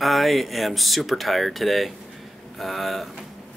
I am super tired today. Uh,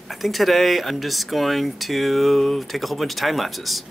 I think today I'm just going to take a whole bunch of time lapses.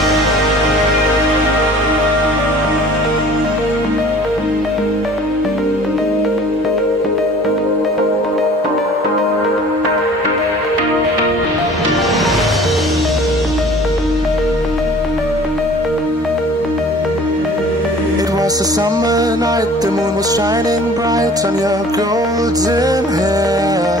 It was a summer night, the moon was shining bright on your golden hair.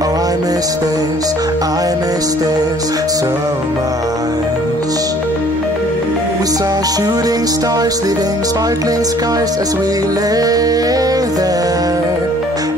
Oh, I miss this, I miss this so much. We saw shooting stars, leaving sparkling skies as we lay there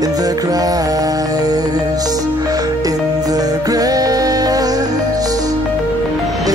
in the grass, in the grass.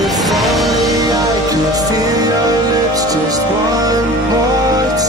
If only I could feel your lips just one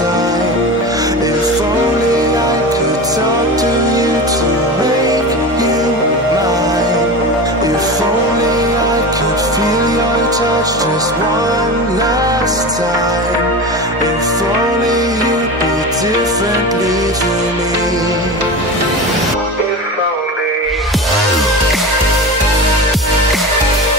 If only I could talk to you to make you mine. If only I could feel your touch just one last time.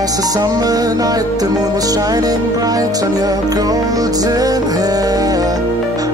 Was a summer night, the moon was shining bright on your golden hair.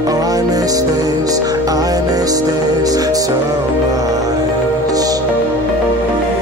Oh, I miss this, I miss this so much.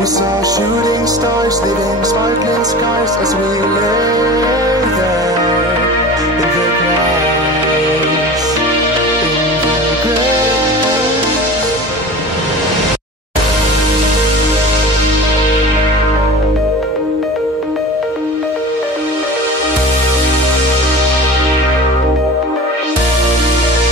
We saw shooting stars, leaving sparkling skies as we lay there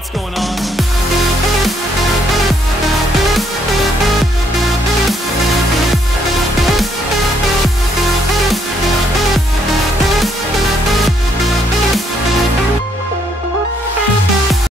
What's going on?